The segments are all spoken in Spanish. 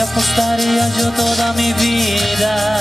apostaría yo toda mi vida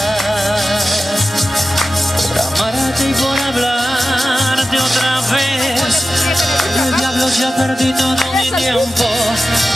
Por amarte y por hablarte otra vez. El diablo ya perdí todo mi tiempo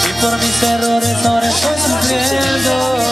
Y por mis errores ahora estoy sufriendo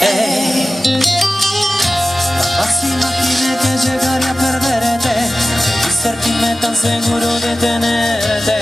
Ey, ey, ey. Jamás imaginé que llegaría a perderte Y sentirme tan seguro de tenerte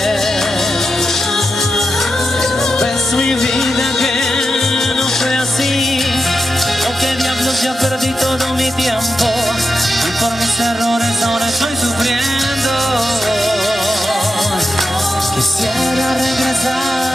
Ves mi vida que no fue así O que diablos ya perdí todo mi tiempo Y por mis errores ahora estoy sufriendo Quisiera regresar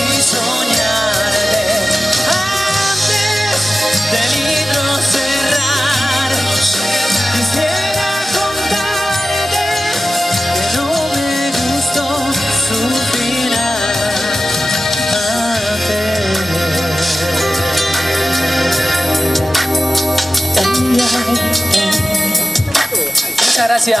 Muchas gracias.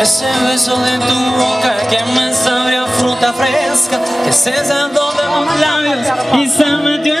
Ese beso de tu boca que me sabe a fruta fresca Que se sentó de los labios y se metió en